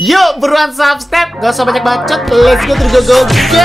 Yuk, buruan subscribe. Gak usah banyak bacot. Let's go, terus go, go, go.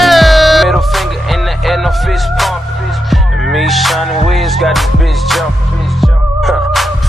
Middle finger in the air, no fist pump. And me shining wiz got this bitch jump. Huh,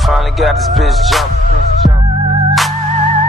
Finally got this bitch jump.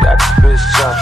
Got this bitch jump.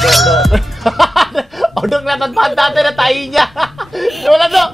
Udah kelihatan pantatnya ada tainya. Coba tuh.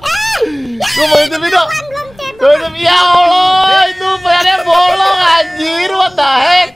Gue mau itu video. Itu ya Allah, itu bayarnya bolong anjir, what the heck?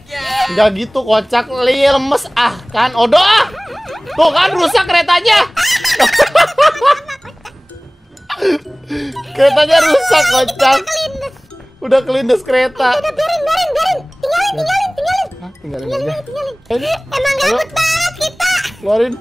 Enggak gitu kocak lemes ah kan Odo ah. Tuh kan rusak keretanya. keretanya rusak kocak. Udah kelindes kereta. Udah biarin, biarin, biarin. Tinggalin, tinggalin, tinggalin. Hah, tinggalin aja. Tinggalin. Eh, Emang gak Ayo. betah kita. keluarin.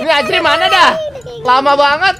Ini Ajri mana dah? Lama banget.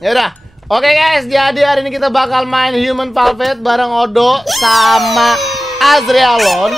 Ya udah. Oke guys, jadi hari ini kita bakal main Human Palpet bareng Odo sama Azrealon.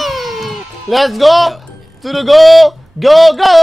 Let's go to the go, go go.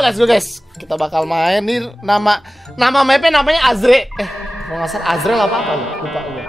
Let's go guys. Kita bakal main nih nama nama mapnya namanya Azre. Eh, kalau nggak salah Azrel apa apa? Lupa gue.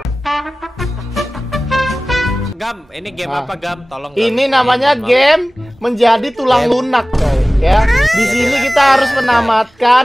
Gam, ini game Ah. apa Gam? Tolong. Gam. Ini namanya game menjadi tulang Game. lunak, coy. Ya. Di sini kita harus menamatkan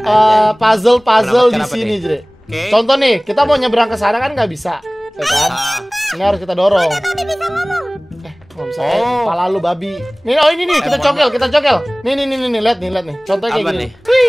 eh, puzzle-puzzle di Menamatkan apa sini? Jre. Oke. Contoh nih, kita mau nyebrang ke sana kan nggak bisa, ya kan? Ah. Ini harus kita dorong. Tapi bisa ngomong. Eh, bisa. Eh, Oh. Pala lu babi. Nih, oh ini nih, kita congkel, kita congkel. Nih, nih, nih, nih, nih, lihat nih, lihat nih. Contohnya kayak Apa gini.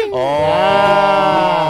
Oh. Nah.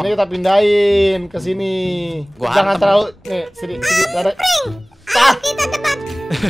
Ini kita pindahin ke sini. Gua Jangan hantem. terlalu nih, sini, sini. Ada. Ah, Kita cepat.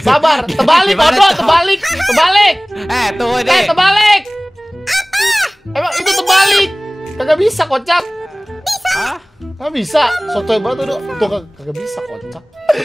sabar, terbalik, Gimana, Odo, Cok? terbalik, terbalik. Eh, tunggu Eh, deh. terbalik. Emang itu terbalik. Kagak bisa, kocak. Ah, Kagak bisa. Sotoy banget tuh, Tuh kag- kagak bisa, kocak.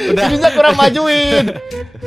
Udah. Ininya kurang majuin.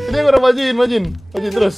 Ini kurang majuin, majuin. Majuin terus.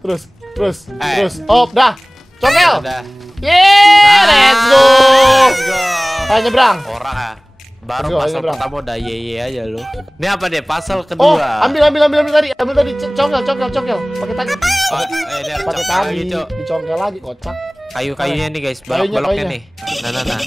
Terus, terus, Eh. terus. Oh, dah. Congkel. udah. Let's go. Let's go. Ayo nyebrang. Orang ah. Baru Ayo, ayo, pasal pertama udah ye ye aja lu. Ini apa deh? Pasal Oh, kedua. ambil, ambil, ambil, ambil tadi. Ambil tadi. C- Congkel, congkel, congkel. Pakai tadi. Oh, eh, ini Pakai tadi. Dicongkel lagi, kocak. Kayu-kayunya nih, guys. Balok-baloknya nih. Nah, nah, nah.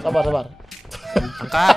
Sabar, sabar. Angkat.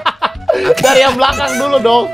Dari yang belakang dulu dong.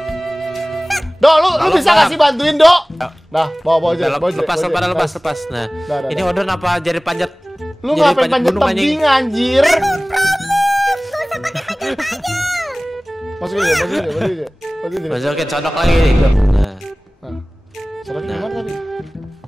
Do, lu, lu bisa Bang. gak sih bantuin, Do? Ya. Nah, bawa bawa aja, aja. lepas, lepas, lepas, Nah, lepas. Nah, Dah, dah, ini dah. Odon apa jadi panjat? Lu jadi ngapain panjat tebing anjir? Masukin aja, masukin aja, masukin aja. Masukin. Masukin sodok lagi nih. Gam. Nah, Nah. Saudara Nah. gimana tadi?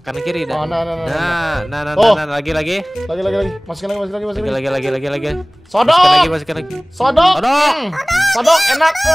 Kanan kiri dah. Oh, nah, nah, nah, nah. Nah, nah, nah, Oh. nah, nah, lagi lagi. Lagi, lagi, lagi. Masukin lagi, masukin lagi, masukin Lagi lagi. lagi lagi lagi lagi. Sodok! Masukin lagi, masukin lagi. Sodok! Sodok! Hmm. Sodok, enak.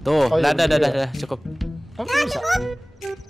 Tuh, Oh, iya, dah, dah, dah, iya. dah, dah, cukup. Apa bisa?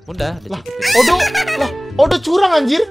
Udah, udah Lah, cukup. Odo, lah, Odo curang anjir.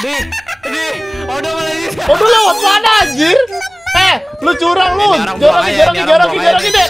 Nih, nih, Odo malah di Odo lewat mana anjir? Eh, lu curang lu. Jorongin, buang aja jorongin deh.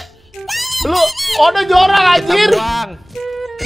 Lu, Odo jorang anjir. Buang.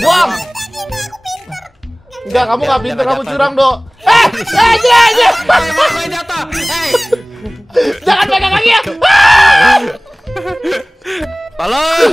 Buang. Enggak, kamu nggak pintar, biar kamu curang, Do. Eh, eh, aja, aja. Hey, gue jatuh. Hey, Jangan pegang lagi ya. Tolong.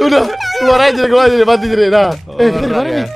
Udah, keluar aja, keluar aja, mati jadi. Nah, eh, kita di mana nih?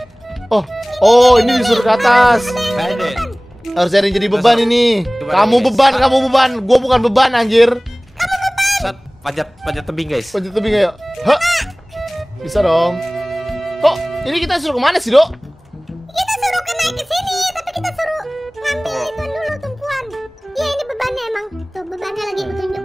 Oh, oh, ini disuruh ke atas. Harus yang jadi beban ini. Kamu beban, kamu beban. Gua bukan beban, anjir. Set, panjat, panjat tebing guys. Panjat tebing ayo. Hah? Bisa dong. Kok ini kita suruh ke mana sih, Dok? Ke naik ke sini, tapi kita suruh ngambil itu dulu tumpuan. Iya, ini bebannya emang. Tuh, bebannya lagi gue tunjuk.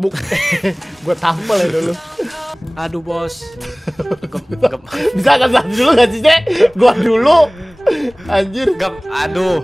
Buk. gua tampol ya dulu. Aduh bos. Gem, gem, Bisa kan satu dulu gak sih, Cek? Gua dulu. Anjir. gem. Aduh.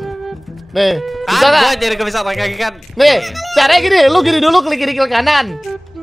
Nih, bisa Kan gak? gue jadi gak bisa pakai kaki kan. Nih, caranya gini, lu gini dulu klik kiri klik kanan.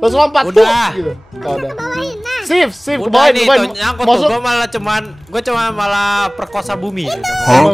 Terus lompat tuh Udah. gitu. Oh, udah. Bawain. Shift, shift ke bawah, ke bawah. nyangkut Masuk. Gue malah cuman, gue cuma malah perkosa bumi. Emang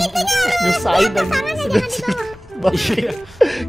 Nyusahin dan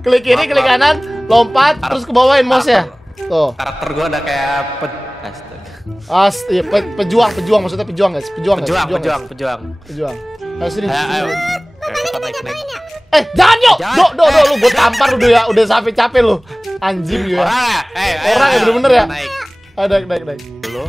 Klik kiri, klik kanan, lompat, terus ke bawain mouse ya. Tuh. Karakter gue udah kayak pe... Astaga. As, iya, pe- pejuang, pejuang maksudnya pejuang guys, pejuang guys, Pejuang, pejuang, pejuang. pejuang. Ayo sini. Ayo, ayo. Kita naik, naik. Eh, jangan yuk. Do, do, do, Eh, lu gue tampar udah ya, udah sampai capek lu. Anjing lu ya. Orang ya? Eh, Orang ya, bener-bener ya? Naik Ayo, naik, naik, naik. dulu.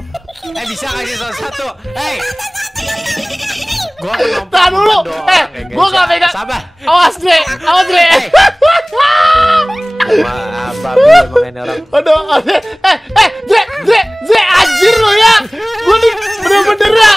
Eh, bisa gak sih salah satu? Hei. Gua mau Tahan dulu. Eh, gua nggak pegang. Sabar. Awas, Dre. Awas, Dre. Eh. Wah, ini orang. Aduh, aduh. Eh, eh, Dre, Dre, Dre, anjir lu ya. Gue nih bener-bener ya.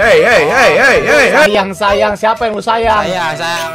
Hey, hey, hey, hey, hey, hey. Sayang, sayang, siapa yang lu sayang? Saya, sayang.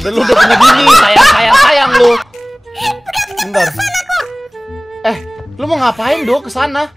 Udah lu udah punya bini, sayang, sayang, sayang lu. Bentar. Eh, lu mau ngapain do ke sana?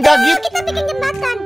Enggak gitu. Kita bikin jembatan.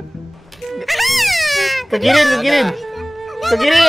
Ke kiri, ke kiri. Ke kiri.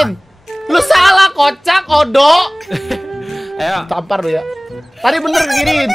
Lu salah kocak, Odo. Ayo. Tampar lu ya. Tadi bener ke kiri.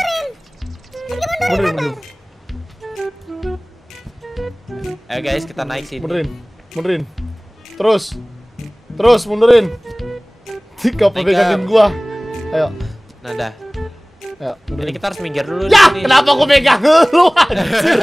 Benerin, benerin, Ayo guys, kita naik sini. benerin, benerin. Terus, terus mundurin. Tiga pegangin gua. Ayo, Nah, dah. ayo. Ini mundurin. kita harus minggir dulu Ya, di sini. kenapa gua pegang lu anjir?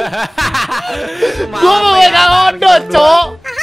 Gua mau ya, pegang Odo, cok. Ah,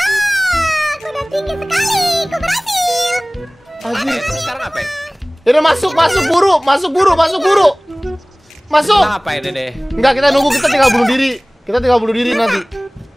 aku udah tinggi sekali. Aku berhasil. Anjir. Eh, terus sekarang apa? Yaudah masuk, masuk buru, masuk buru, masuk buru. Masuk. Kita ngapain deh? Enggak, kita nunggu, kita tinggal bunuh diri. Kita tinggal bunuh diri nanti.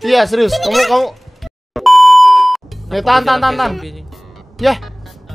Iya, serius. Kamu, kamu. Nih, tahan, tahan, tahan, tahan. Ya,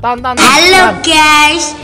tahan, tahan. Halo, guys.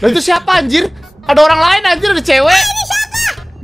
Lah itu siapa anjir? Ada orang lain anjir, ada cewek.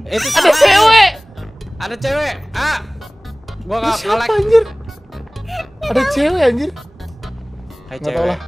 Itu Ada cewek. Ada cewek. Ah. Gua Itu nggak siapa anjir? Ada cewek anjir. Hai Enggak tahu cewek. lah.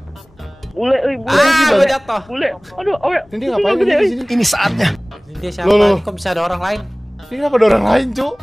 Bule, euy, bule. Ah, gua jatuh. Bule. Aduh, oh ya. Ini dia ngapain ini di sini? Ini saatnya. Ini dia siapa? Loh, Kok bisa ada orang lain? Ini kenapa ada orang lain, Cuk?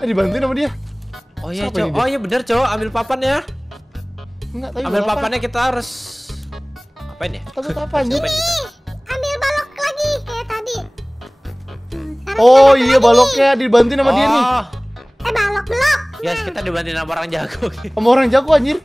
Eh, dibantuin sama dia. Oh iya, ini dia? Oh iya bener, Cok. Ambil papan ya. Enggak, tapi Ambil buat apa? papannya kita harus apain ya? Tapi? Apain kita? Ambil balok lagi kayak tadi. Sekarang Oh iya baloknya dibantuin sama dia nih. Oh, Eh balok belok. Guys, kita dibantuin sama orang jago. Sama orang jago anjir.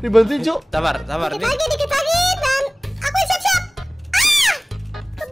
Dibantuin, Cuk. sabar, sabar Dikit nih. lagi, dikit lagi dan aku siap-siap. Ah!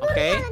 Oke. go.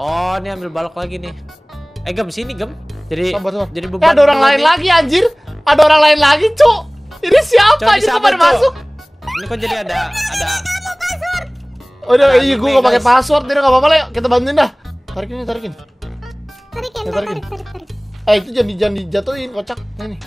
Oh, ini ambil balok lagi nih. Eh, Gem sini, Gem. Jadi Sabar, sabar. jadi Eh, beban ada orang lain nih. lagi anjir. Ada orang lain lagi, Cuk. Ini siapa siapa, kok pada masuk? Ini kok jadi ada ada Oh, udah, Ada iya gue gak pakai password, tidak gak apa-apa lah, kita bantuin dah. Tarikin nih, tarikin. Tarikin, Ya, tarik, tarikin. tarik, tarik. Eh, itu jangan, jangan dijatuhin, kocak. Ini nih.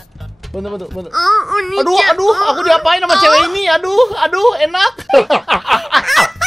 Bantu, bantu, bantu. Oh, ini Aduh, aduh, aku diapain sama cewek ini? Aduh, aduh, enak.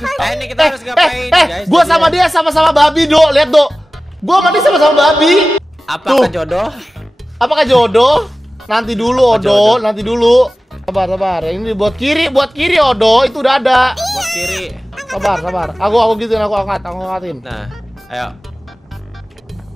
Eh, ini kita eh, harus eh, ngapain, eh, guys? gua Jadi sama dia sama-sama babi, Do. Lihat, Do. Gua sama dia sama-sama babi. Apakah Tuh. jodoh? Apakah jodoh? Nanti dulu, Odo. jodoh? Nanti dulu. Sabar, sabar. Ini buat kiri, buat kiri, Odo. Itu udah ada. Buat kiri. Sabar, sabar. Aku, aku gituin, aku angkat, aku angkatin. Nah, ayo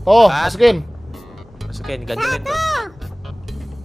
Tuh, Angkat. masukin. masukin ganjelin tuh.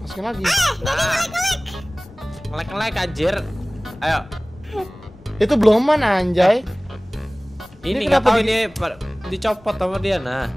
Masukin lagi. Nah. Ngelek-ngelek anjir. Ayo. Itu belum mana, anjay. Ini Ini kenapa tahu di- ini dicopot sama dia. Nah.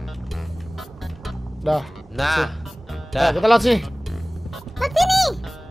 Dah. Nah. Nah, Dah. kita lihat sih. Lihat sini.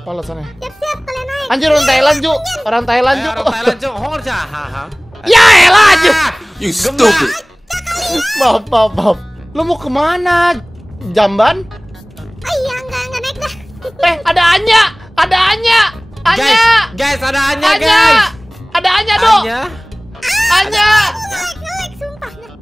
Oh, lihat sana. Siap-siap kalian naik. Anjir, orang Thailand, Ju. Orang Thailand, Ju. orang Thailand, Cok. Hong. Haha. Ya elah, Ju. You stupid. Maaf, maaf, maaf. Lu mau ke mana? Jamban? Oh iya, enggak, enggak naik dah. Eh, ada Anya. Ada Anya. Anya. Guys, guys ada Anya, Anya. guys. Ada Anya, dong. Anya. Anya.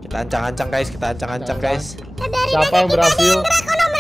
Kita ancang-ancang, guys. Kita ancang-ancang, guys. dari Siapa yang berhasil?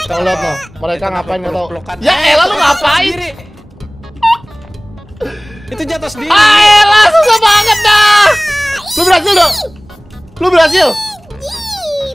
Kita lihat no. Mereka ngapain peluk-pelukan. Ya Eh, elah lu ngapain? Itu jatuh sendiri. Ah elah susah banget dah. Lu berhasil dong. Lu berhasil.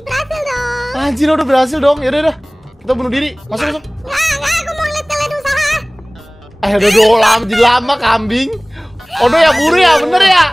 Berhasil dong. Anjir udah berhasil dong. Yaudah udah. Kita bunuh diri. Masuk masuk. Enggak, enggak, aku mau lihat kalian usaha. Eh udah lama jadi lama kambing. Odo ya buru ya bener ya.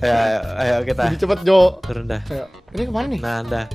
Ayo, ayo, ayo kita. Jadi cepet Jo. Turun dah. Ayo. Ini ke mana nih? Nah, dah.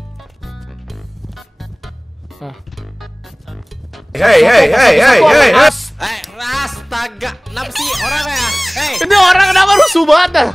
Nah. Hey, hey, hey, hey, hey, hey. Eh, astaga. Kenapa sih orangnya? Hei. Ini orang kenapa rusuh banget dah?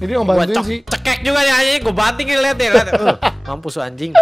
Ini yang Gua bantuin cok, sih. cekek juga ya anjing, gua banting nih lihat deh. lihat. Uh, mampus lu anjing.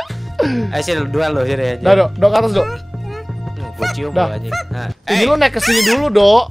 Eh sini duel lu sini anjing. Dah dok, dok atas dok. Hmm, gua cium Dah. lu anjing. Nah, Ini eh, lu naik ke sini dulu dok.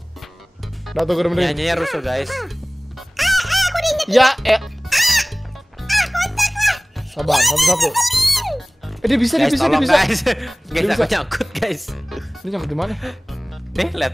Dah tuh gue udah benerin. nyanyinya rusuh guys. Ya, eh. Sabar, satu-satu. Eh dia bisa, dia Guys, bisa, dia bisa. guys. Guys, bisa. aku nyangkut guys. Ini nyangkut di mana? Nih, lihat.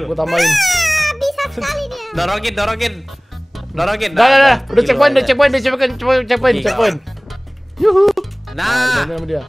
Gue tambahin. Ah, bisa sekali dia. dorongin, dorongin. Dorongin. Dah, dah, dah. Udah checkpoint, udah checkpoint, udah checkpoint, checkpoint, checkpoint, checkpoint. Yuhu. Nah, Nah, sama dia.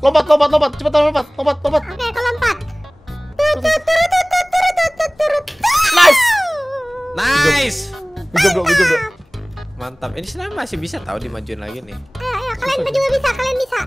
Lompat, lompat, lompat, cepetan lompat, lompat, lompat. Oke, aku lompat. Tut, tut, turut, tut, tut, tut, tut. Nice. nice. Mantap. Ini sebenarnya masih bisa tahu dimajuin lagi nih. Ayo, ayo, kalian juga bisa, kalian bisa.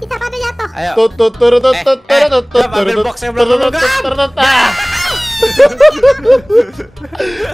Bisa pada jatuh. Ayo. Tut tut tut Eh, tut eh, tut yang belakang turut dulu, tut Gam. turut ah.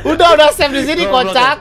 Udah udah save di sini kocak.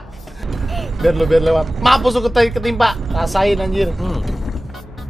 Biar lu biar lewat. Mampus lu keti- ketimpa. Rasain anjir. Hmm.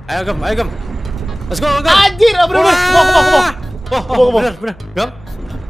Ayo gem, ayo gem. Let's go, gem. Anjir, ah, bener. Gua gua gua. Wah, Kebal, kebal. bener, bener. Gem.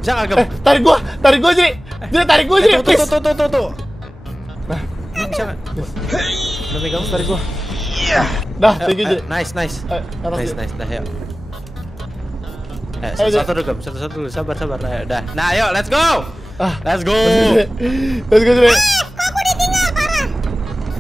Bisa gem? Eh, tarik gua, tarik gua jadi. Jadi tarik gua Eh, jadi, tuh, tuh, please. tuh, tuh, tuh, tuh. Nah. Bisa nggak? Udah megang Tarik gua. Dah, Ayo, tinggi ayo. jadi. Nice, nice. Eh, Nice, nice. Dah, yuk. Eh, satu, dulu, Gem. Satu, satu dulu. Sabar, sabar. Ayo, dah. Nah, ayo, let's go. Ah. Let's go. Let's go jadi. Kok aku ditinggal parah?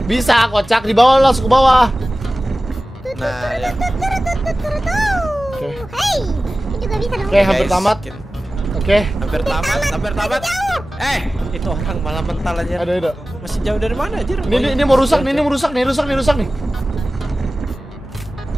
Bisa kocak di bawah langsung ke bawah. Nah, ya. Oke. Hei, ini juga bisa dong. Oke, hampir tamat. Oke. Hampir tamat, hampir tamat. Eh, itu orang malah mental aja. Ada ada. Masih jauh dari mana aja? Ini ini, ini mau rusak nih, ini mau rusak nih, rusak nih, rusak nih.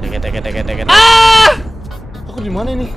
Deket, deket, deket, deket. Ah! Aku di mana ini?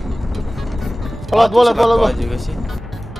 Bolot, bolot, bolot, bolot. juga sih.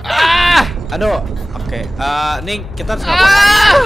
Ah! Aduh, oke. Eh, nih kita harus ngapain? Ah!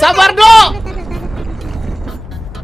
Sabar, Dok.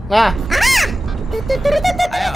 Nah, Ayo.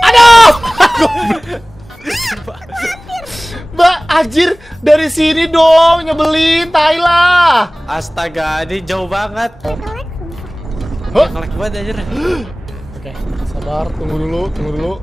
Aduh! Mbak, anjir, dari sini dong, nyebelin, Thailand. Astaga, ini jauh banget. Huh? Ngelek banget anjir. Oke, sabar, tunggu dulu, tunggu dulu.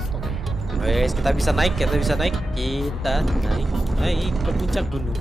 Wes, kita bisa naik, kita bisa naik. Kita naik, naik ke puncak gunung.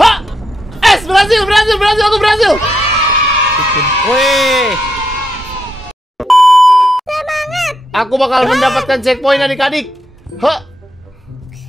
Ha! Es, berhasil, berhasil, berhasil, aku berhasil. Wih, Aku bakal mendapatkan checkpoint adik-adik. Hah?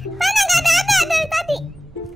Mana nggak ada ada dari tadi?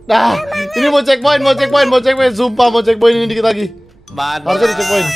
Nah, ini mau checkpoint, mau checkpoint, mau checkpoint. Sumpah mau checkpoint ini dikit lagi. mana? Harusnya di checkpoint.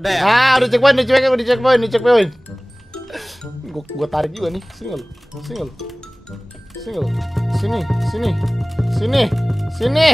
Udah ya? Nah, udah checkpoint, udah checkpoint, udah checkpoint, udah checkpoint. Gua, gua tarik juga nih. Sini nggak lu? Sini lu? Sini lu? Sini, sini, sini, sini.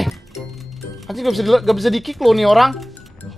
Anjing gak bisa di, gak bisa di kick lo nih orang.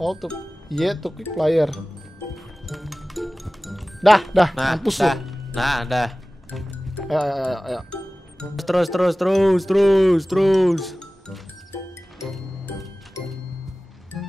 Hold to, yeah to kick player. Dah, dah, Nah, mampus dah. lu. Nah, dah. Ayo, ayo, ayo, ayo. Terus, terus, terus, terus, terus.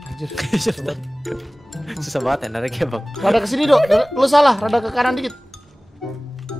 Anjir. Susah banget ya nariknya bang. Rada ke sini, Dok. Lu salah, rada ke kanan dikit.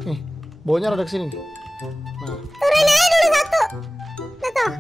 Nih, bawahnya rada ke sini nih. Nah, Turunin aja dulu satu. Udah tuh.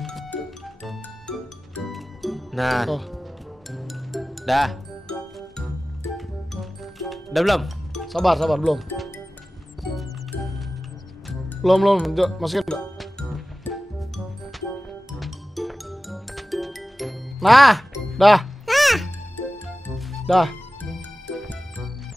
Nah, tuh. dah. Udah belum? Sabar, sabar, belum. Belum, belum. Masukin, Dok. Nah, dah. Dah.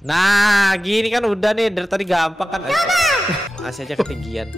Nah, gini kan udah nih dari tadi gampang kan. Asli aja ketinggian.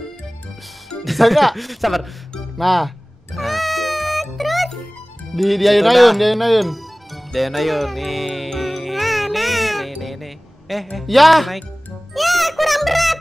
Bisa nggak? Sabar. Nah, Nah, di di ayun-ayun, di ayun-ayun. Nih, nih, nih. Eh. Ya. Naik. Ya, kurang berat.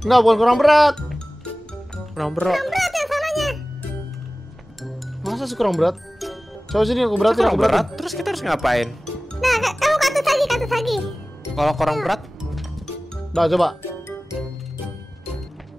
Enggak, bukan kurang berat. Kurang bro. Berat yang sananya. Masa sih kurang berat? Coba sini aku beratin, Kurang aku beratin. berat. Terus kita harus ngapain? Nah, ka- kamu ke atas lagi, ke atas lagi. Kalau kurang berat? Dah, coba.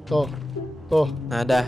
Tuh. Tuh. Nah, dah.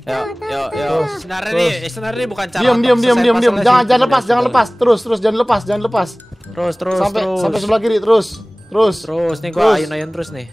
Yuk, yuk, yuk. Terus, Sebenarnya nih, sebenarnya bukan cara Diam, diam, diam, diam, diam. Jangan, jangan lepas, jangan lepas. Terus, terus, jangan lepas, jangan lepas. Terus, terus, Sampai terus. sampai sebelah kiri, terus. Terus. Terus nih gua ayun-ayun terus nih.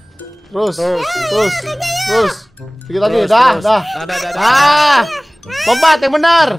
Terus. Terus. Terus. Terus. Dikit lagi. Terus, Dah, terus. dah. Nah, dah, dah, dah. Ah. Lompat yang benar.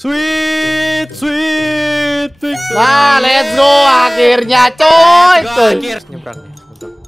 Sweet, sweet. Nah, let's go akhirnya, coy. Let's go, akhir. Nyebrang nih, nyebrang.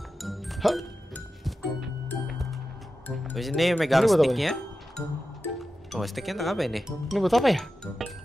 Hah? Habis ini megang Ini buat apa sticknya. Oh, sticknya tak apa ini? Ini buat apa ya?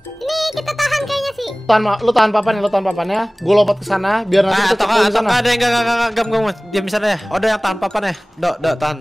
Ini kita tahan kayaknya sih. Tahan, ma- lu tahan papan ya, lu tahan papannya. Gue lompat ke sana biar nanti Ah, kita atau cek nggak, di atau sana. nggak ada yang nggak nggak nggak gam gam diam di sana ya. Oh, ada yang tahan papan ya. Dok, dok tahan.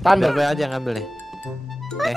Tahan, Biar Dok. gue aja yang ngambil nih. Eh,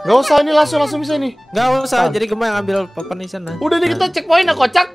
Gak usah ini langsung langsung bisa ini. nggak usah. Tahan. Jadi gue yang ngambil papan di sana. Udah nih kita checkpoint nah kocak.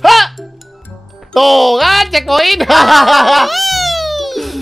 Hah? Tuh kan checkpoint.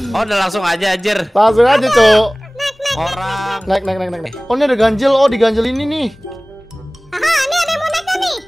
Oh, udah langsung aja anjir. langsung aja, Cok. Orang. Naik, naik, naik, naik, naik. Oh, ini ada ganjil. Oh, di ganjil ini nih. Aha, ini ada yang mau naik nih.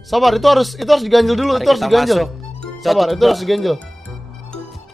Sabar, itu harus itu harus diganjil dulu, Mari itu harus diganjil. masuk. Sabar, Dok, itu harus Dok. diganjil.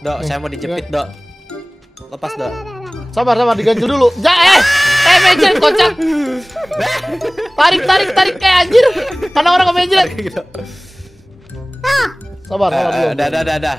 Dok, saya mau dijepit, Dok. Lepas, Dok. Sabar, sabar, diganjil dulu. Ja, eh, eh, mejen kocak. Tarik, tarik, tarik kayak anjir. Mana orang ke mejen? Sabar, Eh, sabar eh, dulu. Dah, dah, dah, dah.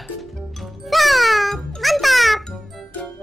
Sat, mantap.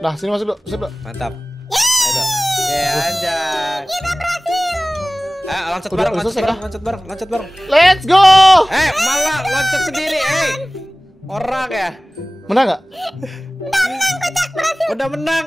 Dah, sini masuk dulu, masuk dulu. Mantap. Ya, anjay. Kita berhasil. Eh, loncat Udah, bareng, udah loncat bareng, loncat bareng, loncat bareng. Let's go. Eh, malah loncat sendiri, eh. Orang ya. Menang nggak? Udah menang.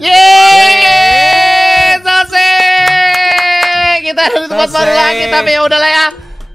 Yeay, selesai. Kita ada di tempat baru lagi, tapi ya udahlah ya.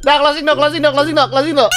Dah closing dong, closing dong, closing dong, closing dong.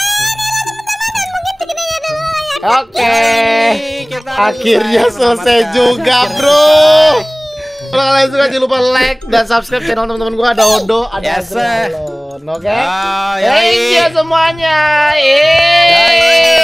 Oke. Yeay, kita udah Akhirnya selesai juga, Akhirnya bro. Kalau kalian suka jangan lupa like dan subscribe channel teman-teman gua ada Odo, ada Yes, oke? Oh, yoi. Thank you semuanya. Yeay.